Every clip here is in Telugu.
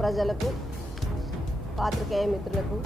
ప్రజలకు పాత్రికేయ మిత్రులకు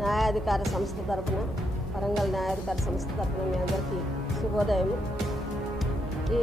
న్యాయాధికార సంస్థ తరఫున వరంగల్ న్యాయాధికార సంస్థ తరపున మీ అందరికీ శుభోదయం. ఈ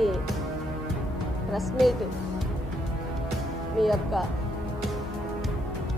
ప్రెస్ మీట్ మీ యొక్క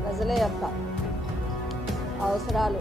ప్రజల యొక్క అవసరాలు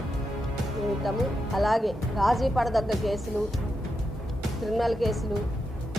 నిమిత్తము అలాగే రాజీ పడదగ్గ కేసులు క్రిమినల్ కేసులు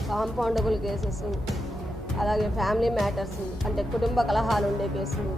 కాంపౌండబుల్ కేసెస్ అలాగే ఫ్యామిలీ మ్యాటర్స్ అంటే కుటుంబ కలహాలు ఉండే కేసులు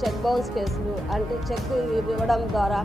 చెక్ బౌన్స్ కేసులు అంటే చెక్ ఇవ్వడం ద్వారా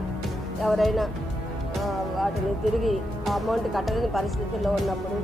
ఎవరైనా వాటిని తిరిగి ఆ అమౌంట్ కట్టలేని పరిస్థితుల్లో ఉన్నప్పుడు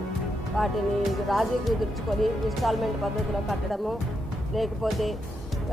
వాటిని రాజీ కుదుర్చుకొని ఇన్స్టాల్మెంట్ పద్ధతిలో కట్టడము లేకపోతే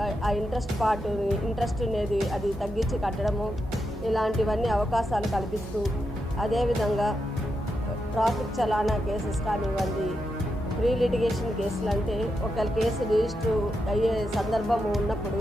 ఆ- ఆ ఇంట్రెస్ట్ పార్ట్ ఇంట్రెస్ట్ అనేది అది తగ్గించి కట్టడము ఇలాంటివన్నీ అవకాశాలు కల్పిస్తూ అదేవిధంగా ట్రాఫిక్ చలానా కేసెస్ కానివ్వండి ప్రీ లిటిగేషన్ కేసులు అంటే ఒక కేసు రిజిస్టర్ అయ్యే సందర్భం ఉన్నప్పుడు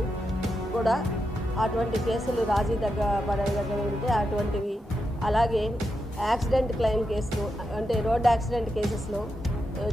కూడా అటువంటి కేసులు రాజీ దగ్గర దగ్గర ఉంటే అటువంటివి. అలాగే యాక్సిడెంట్ క్లెయిమ్ కేసులు అంటే రోడ్ యాక్సిడెంట్ కేసెస్లో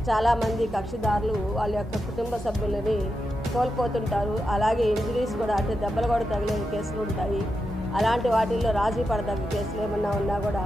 చాలామంది కక్షిదారులు వాళ్ళ యొక్క కుటుంబ సభ్యులని కోల్పోతుంటారు. అలాగే ఇంజరీస్ కూడా అంటే దెబ్బలు కూడా తగిలే కేసులు ఉంటాయి. అలాంటి వాటిల్లో రాజీ పడదగ్గ కేసులు ఏమన్నా ఉన్నా కూడా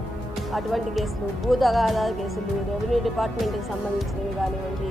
అటువంటి కేసులు భూతగాద కేసులు రెవెన్యూ డిపార్ట్మెంట్కి సంబంధించినవి కానివ్వండి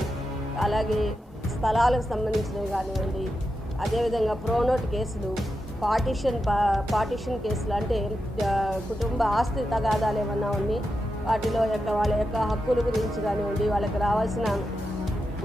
అలాగే స్థలాలకు సంబంధించినవి కానివ్వండి అదేవిధంగా ప్రోనోట్ కేసులు పార్టీషన్ పా- పార్టీషన్ కేసులు అంటే కుటుంబ ఆస్తి తగాదాలు ఏమన్నా ఉన్నాయి వాటిలో యొక్క వాళ్ళ యొక్క హక్కుల గురించి కానివ్వండి వాళ్ళకి రావాల్సిన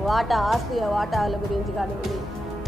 వాటా ఆస్తి వాటాల గురించి కానివ్వండి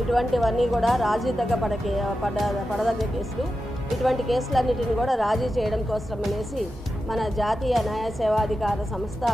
ఇటువంటివన్నీ కూడా రాజీ తగ్గ పడకే పడ పడదగ్గ కేసులు. ఇటువంటి కేసులన్నిటిని కూడా రాజీ చేయడం కోసం అనేసి మన జాతీయ న్యాయ సేవాధికార సంస్థ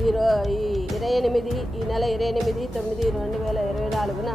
ఈ రో ఈ ఇరవై ఎనిమిది ఈ నెల ఇరవై ఎనిమిది తొమ్మిది రెండు వేల ఇరవై నాలుగున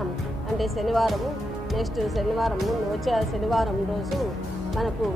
అంటే శనివారము నెక్స్ట్ శనివారం వచ్చే శనివారం రోజు మనకు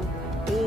ఈ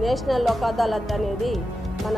నేషనల్ లోక్ అదాలత్ అనేది మన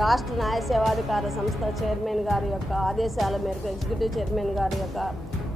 రాష్ట్ర న్యాయ సేవాధికార సంస్థ చైర్మన్ గారి యొక్క ఆదేశాల మేరకు ఎగ్జిక్యూటివ్ చైర్మన్ గారి యొక్క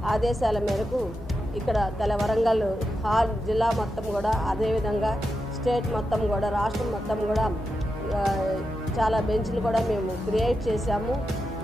ఆదేశాల మేరకు ఇక్కడ గల వరంగల్ హాల్ జిల్లా మొత్తం కూడా అదేవిధంగా స్టేట్ మొత్తం కూడా రాష్ట్రం మొత్తం కూడా చాలా బెంచ్లు కూడా మేము క్రియేట్ చేశాము.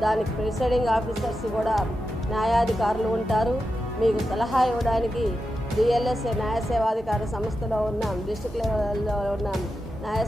దానికి ప్రిసైడింగ్ ఆఫీసర్స్ కూడా న్యాయాధికారులు ఉంటారు. మీకు సలహా ఇవ్వడానికి డిఎల్ఎస్ఏ న్యాయ సేవాధికార సంస్థలో ఉన్న డిస్టిక్ లెవెల్లో ఉన్న న్యాయ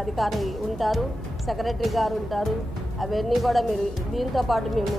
అధికారి ఉంటారు సెక్రటరీ గారు ఉంటారు. అవన్నీ కూడా మీరు దీంతో పాటు మేము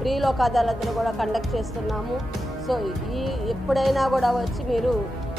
ప్రీ లోక్ కూడా కండక్ట్ చేస్తున్నాము. సో ఈ ఎప్పుడైనా కూడా వచ్చి మీరు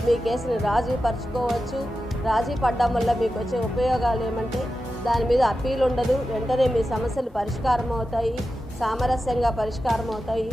మీ కేసుని రాజీ పరచుకోవచ్చు. రాజీ పడ్డం వల్ల మీకు వచ్చే ఉపయోగాలు ఏమంటే దాని మీద అప్పీల్ ఉండదు. వెంటనే మీ సమస్యలు పరిష్కారం అవుతాయి. సామరస్యంగా పరిష్కారం అవుతాయి.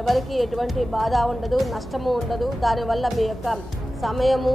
ఎవరికి ఎటువంటి బాధ ఉండదు నష్టము ఉండదు. దానివల్ల మీ యొక్క సమయము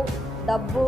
డబ్బు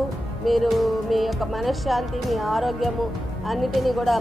మీరు మీ యొక్క మనశ్శాంతి మీ ఆరోగ్యము అన్నిటినీ కూడా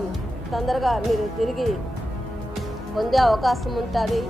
తొందరగా మీరు తిరిగి పొందే అవకాశం ఉంటుంది.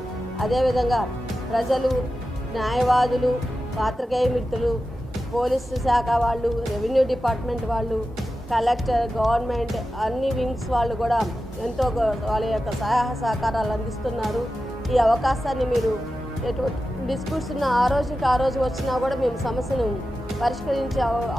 అదేవిధంగా ప్రజలు న్యాయవాదులు పాత్రికేయ మిత్రులు పోలీసు శాఖ వాళ్ళు రెవెన్యూ డిపార్ట్మెంట్ వాళ్ళు కలెక్టర్ గవర్నమెంట్ అన్ని వింగ్స్ వాళ్ళు కూడా ఎంతో వాళ్ళ యొక్క సహాయ సహకారాలు అందిస్తున్నారు. ఈ అవకాశాన్ని మీరు ఎటువంటి డిస్ప్యూట్స్ ఉన్న ఆ రోజుకి ఆ రోజు వచ్చినా కూడా మేము సమస్యను పరిష్కరించే అవ-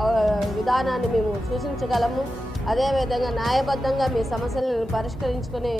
విధానాన్ని మేము సూచించగలము. అదేవిధంగా న్యాయబద్ధంగా మీ సమస్యలను పరిష్కరించుకునే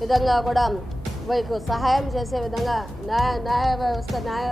విధంగా కూడా మీకు సహాయం చేసే విధంగా న్యాయ న్యాయ వ్యవస్థ న్యాయ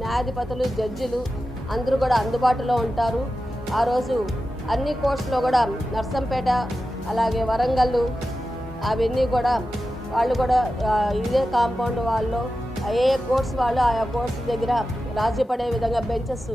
న్యాయాధిపతులు జడ్జిలు అందరూ కూడా అందుబాటులో ఉంటారు. ఆ రోజు అన్ని కోర్సులో కూడా నర్సంపేట అలాగే వరంగల్ అవన్నీ కూడా వాళ్ళు కూడా ఇదే కాంపౌండ్ వాళ్ళు ఏ ఏ కోర్స్ వాళ్ళు ఆయా కోర్సు దగ్గర రాజీ పడే విధంగా బెంచెస్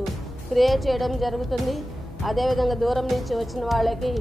క్రియేట్ చేయడం జరుగుతుంది. అదేవిధంగా దూరం నుంచి వచ్చిన వాళ్ళకి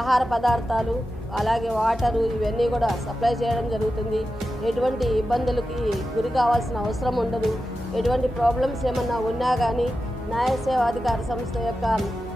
ఆహార పదార్థాలు అలాగే వాటరు ఇవన్నీ కూడా సప్లై చేయడం జరుగుతుంది. ఎటువంటి ఇబ్బందులకి గురి కావాల్సిన అవసరం ఉండదు. ఎటువంటి ప్రాబ్లమ్స్ ఏమన్నా ఉన్నా కానీ న్యాయ సేవాధికార సంస్థ యొక్క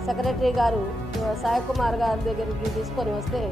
సెక్రటరీ గారు సాయకుమార్ సాయి కుమార్ గారి దగ్గరికి తీసుకొని వస్తే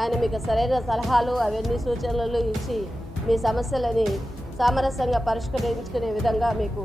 ఆయన మీకు సరైన సలహాలు అవన్నీ సూచనలు ఇచ్చి మీ సమస్యలని సామరస్యంగా పరిష్కరించుకునే విధంగా మీకు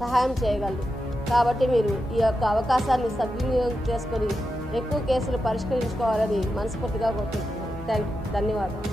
సహాయం చేయగలరు. కాబట్టి మీరు ఈ యొక్క అవకాశాన్ని సద్వినియోగం చేసుకొని ఎక్కువ కేసులు పరిష్కరించుకోవాలని మనస్ఫూర్తిగా కోరుకుంటున్నాను థ్యాంక్ ధన్యవాదాలు.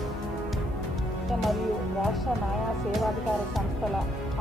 మరియు రాష్ట్ర న్యాయ సేవాధికార సంస్థల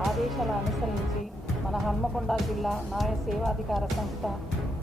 ఆదేశాల అనుసరించి మన హన్మకొండ జిల్లా న్యాయ సేవాధికార సంస్థ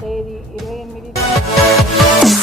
తేదీ ఇరవై ఎనిమిది